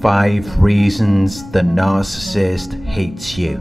5 reasons the narcissist hates you.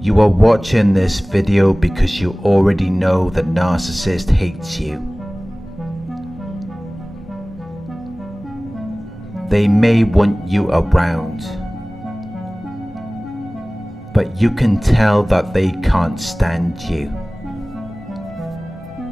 You are watching this video because you already know the narcissist hates you. They may want you around, but you can tell that they can't stand you.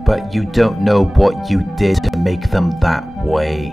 But you don't know what you did to make them that way.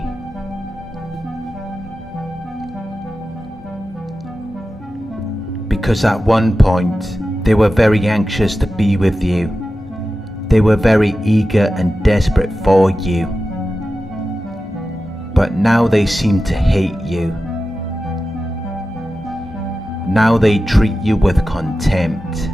because at one point they were very anxious to be with you. They were very eager and desperate for you. But now they seem to hate you. Now they treat you with contempt.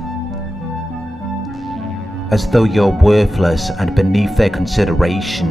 As though you're worthless and beneath their consideration.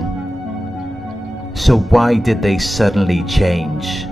So why did they suddenly change?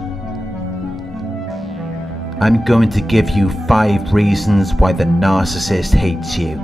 I'm going to give you five reasons why the narcissist hates you.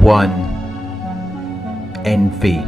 One, envy.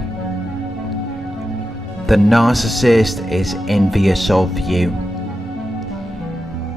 The narcissist is envious of you.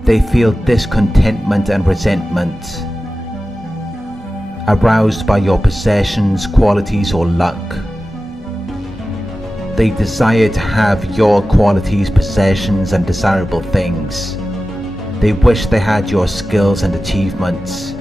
They feel discontentment and resentment, aroused by your possessions, qualities, or luck. They desire to have your qualities, possessions, and desirable things. They wish they had your skills and achievements,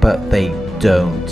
but they don't,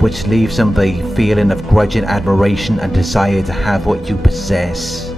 which leaves them the feeling of grudging admiration and desire to have what you possess.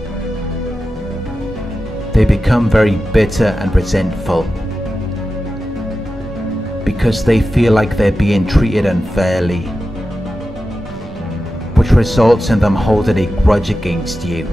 They become very bitter and resentful because they feel like they're being treated unfairly which results in them holding a grudge against you.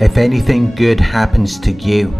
If anything good happens to you,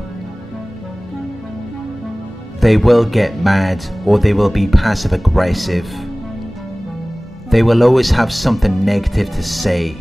they will get mad or they will be passive aggressive. They will always have something negative to say.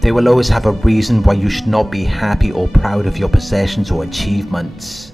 They will always have a reason why you should not be happy or proud of your possessions or achievements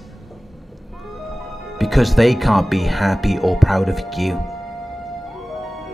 because they can't be happy or proud of you,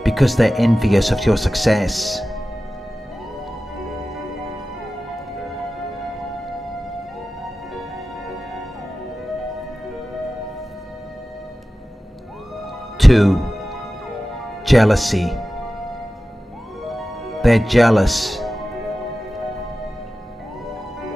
because they're envious of your success. Two, jealousy. They're jealous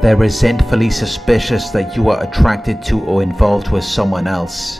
they're resentfully suspicious that you are attracted to or involved with someone else.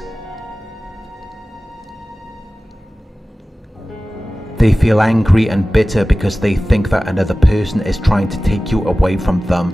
They feel angry and bitter because they think that another person is trying to take you away from them.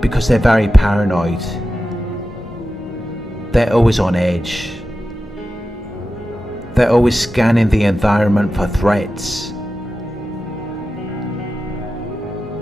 Because they're very paranoid. They're always on edge. They're always scanning the environment for threats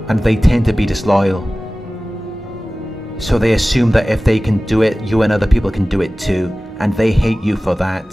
and they tend to be disloyal. So they assume that if they can do it, you and other people can do it too, and they hate you for that.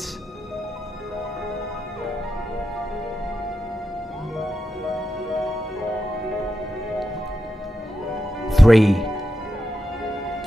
Three,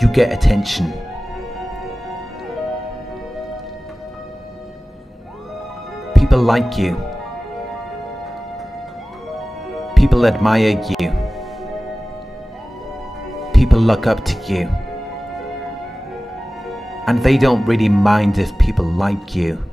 you get attention. People like you. People admire you people look up to you. And they don't really mind if people like you.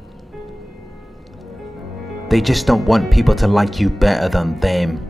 They just don't want people to like you better than them.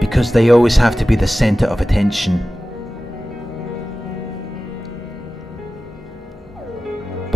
Because they always have to be the center of attention.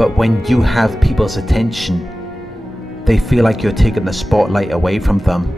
But when you have people's attention, they feel like you're taking the spotlight away from them.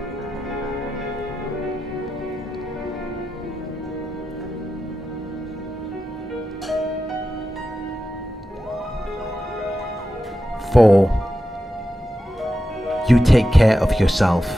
4. You take care of yourself.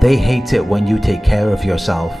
They hate it when you take care of yourself.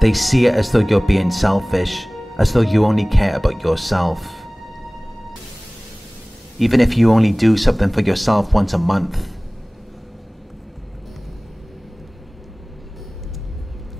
They see it as though you're being selfish, as though you only care about yourself. Even if you only do something for yourself once a month.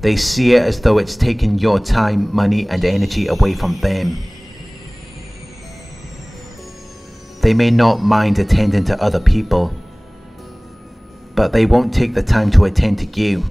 They see it as though it's taking your time, money, and energy away from them. They may not mind attending to other people, but they won't take the time to attend to you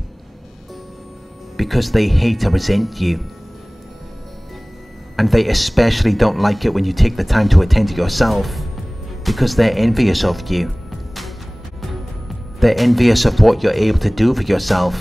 because they hate or resent you. And they especially don't like it when you take the time to attend to yourself because they're envious of you. They're envious of what you're able to do for yourself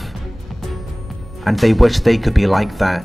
and they wish they could be like that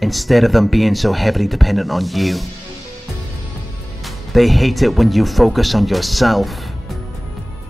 instead of them being so heavily dependent on you. They hate it when you focus on yourself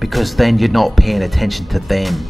because then you're not paying attention to them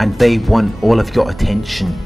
and they want all of your attention.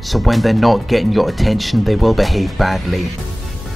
So when they're not getting your attention, they will behave badly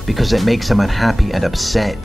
because it makes them unhappy and upset.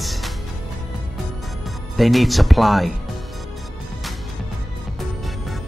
They need supply.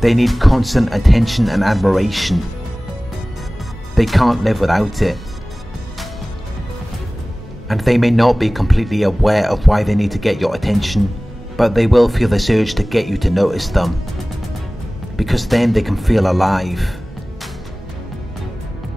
They need constant attention and admiration. They can't live without it. And they may not be completely aware of why they need to get your attention, but they will feel this urge to get you to notice them because then they can feel alive.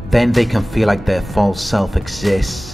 Then they can feel like their false self exists.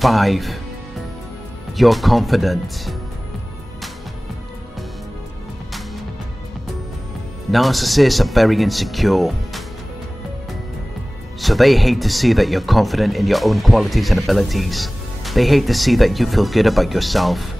Five, you're confident. Narcissists are very insecure. So they hate to see that you're confident in your own qualities and abilities. They hate to see that you feel good about yourself.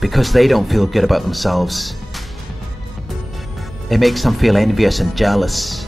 Because they don't feel good about themselves. It makes them feel envious and jealous.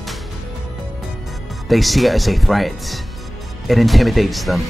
They see it as a threat. It intimidates them.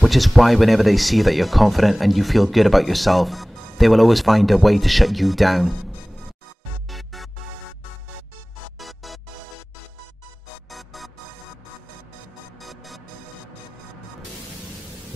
Which is why whenever they see that you're confident and you feel good about yourself, they will always find a way to shut you down.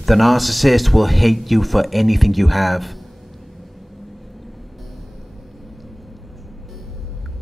The narcissist will hate you for anything you have.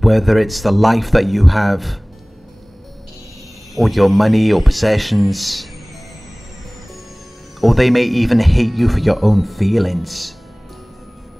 Whether it's the life that you have, or your money or possessions, or they may even hate you for your own feelings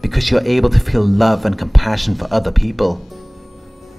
because you're able to feel love and compassion for other people,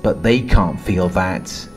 but they can't feel that.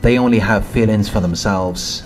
They only have feelings for themselves.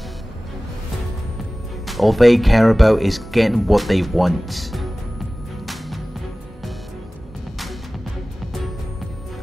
All they care about is getting what they want.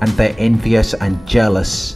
And they're envious and jealous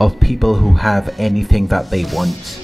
of people who have anything that they want.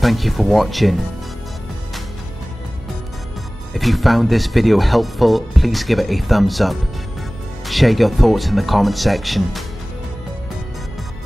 Thank you for watching. If you found this video helpful, please give it a thumbs up. Share your thoughts in the comment section.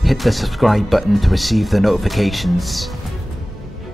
Hit the subscribe button to receive the notifications.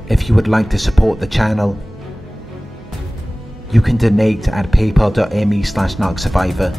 If you would like to support the channel, you can donate at paypal.me slash narcsurvivor.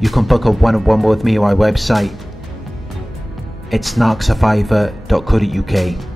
You can book a one-on-one with me on my website. It's narcsurvivor.co.uk.